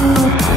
you.